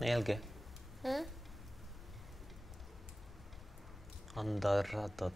Helge, Hm? andaradat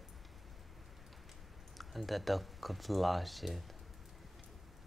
anda da kavlashet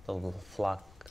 double flak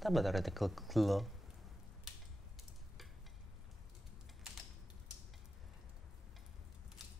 da badara da klo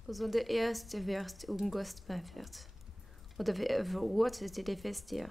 Also de eerste werd august befert. Oder verurteilt die festier.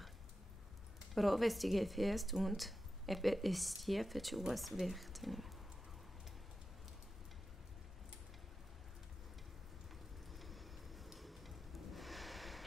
Però vestige fest und STF het was werd.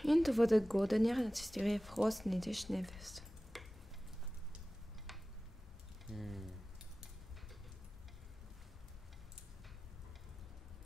Into во да года няма да цитира въпрос, не деш не вест.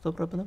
Добре, бе на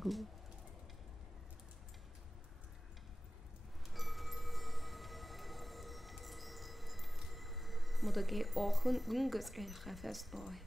pa na klo. Maar dat ge ook een ungeskregen fest bij.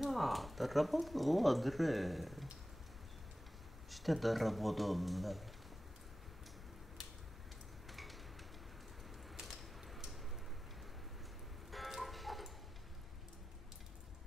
Ja, da работал ладре. Что да работал?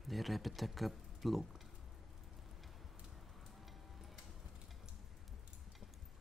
Det repeteca blog.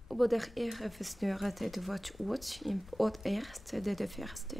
Aber der er versnøret det wat oort in het eerste det de verste.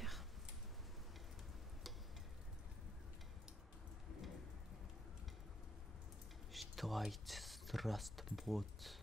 Streitstraßenbrot.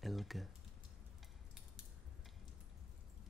Elge.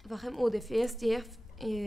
Waarom o de eerste keer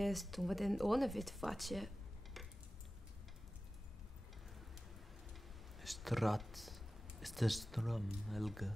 is toen we den ohne wit vatje? Straat is de stroom, Elge.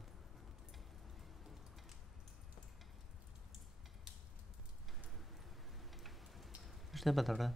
مش ده بدر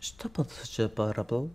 Что подсчет парабл?